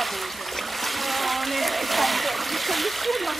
bubbles in them. Nearly. You can swim on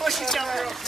What's your camera off?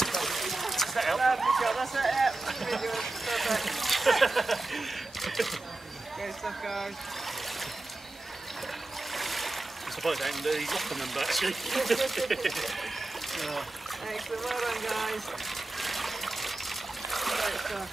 Does that help? Lovely job, that's it. Yeah, video. Perfect. Good stuff, guys. I these off the number actually. Excellent, well done, guys. Great stuff.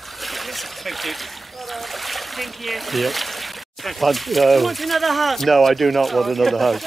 Thank you. Thank you. Yep. Want But, uh, another hug? no, I do not want another hug.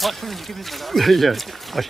Quite willing to give in to that. yeah. I,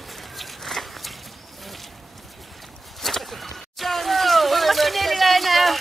Oh, we must be nearly there now.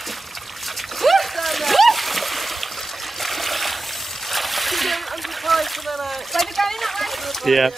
I'm surprised for that out. Where we going that way? yeah.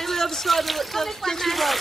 To the other side of it. Come this way, Get your man. right.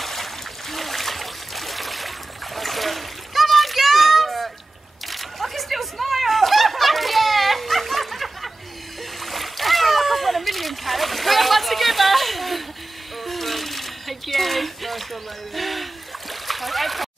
Come on, girls! I can still smile. yeah. I feel like I've won a million pounds. We have one together. Thank you. Nice one, lady.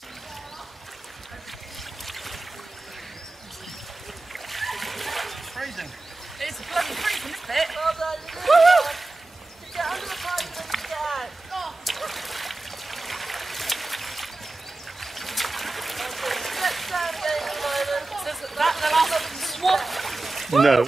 No. Oh,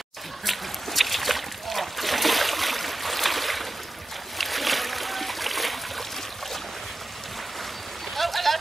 hello.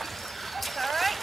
That's all right.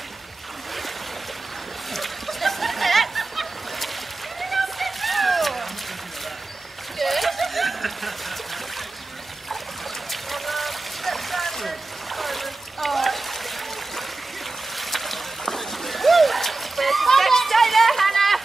Stay there, Hannah.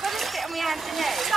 Put a bit on my hands and knees.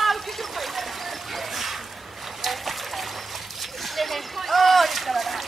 Oh, just go like that.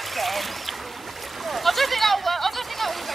Again. I don't think that'll work. I don't think that will go.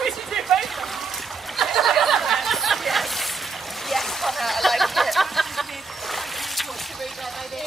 We should do both. Yes, Connor, I like it. Watch your route there, baby.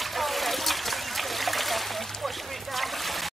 Watch your route there.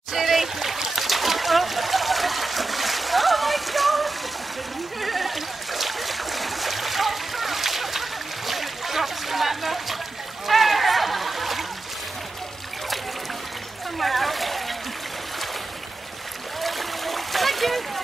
Julie. Oh my god!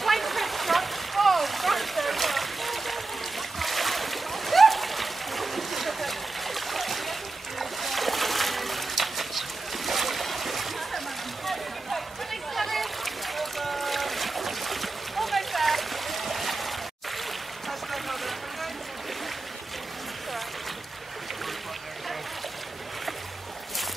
To drop. Oh, that's very good.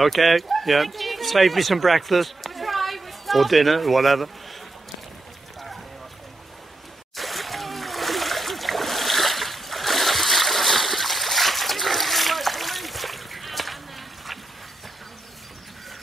Okay. Yeah. Save me some breakfast or dinner, or whatever.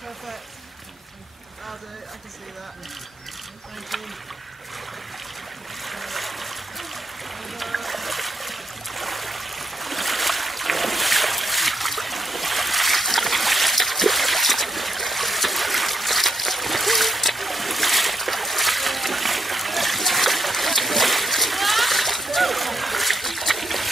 Perfect. I'll do it. I can see that. Thank you.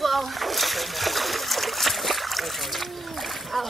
well. Oh.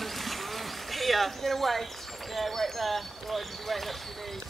Gets creepy in a moment. Here. You're gonna wait. Yeah, wait there. Right, you'll be waiting up to your knees.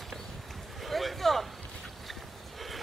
Where's it gone?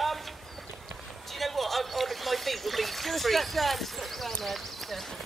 Um, do you know what? I, I, my feet will be Just free. step down, just step down there. Just careful.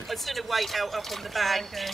I'm just going to wait out up on the bank. Okay.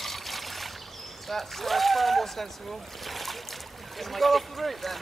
That's uh, far more sensible. Has he gone off the route then?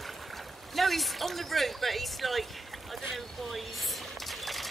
No, he's on the route, but he's like, I don't know why he's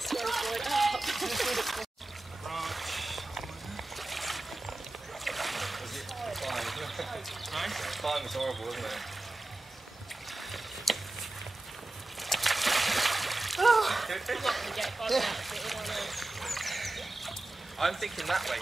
so right up. Fine was horrible, wasn't it? I'm thinking that way.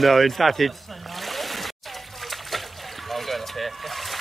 No, in fact, it's I'm going up here.